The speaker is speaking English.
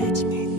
It's me.